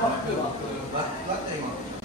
バッて今。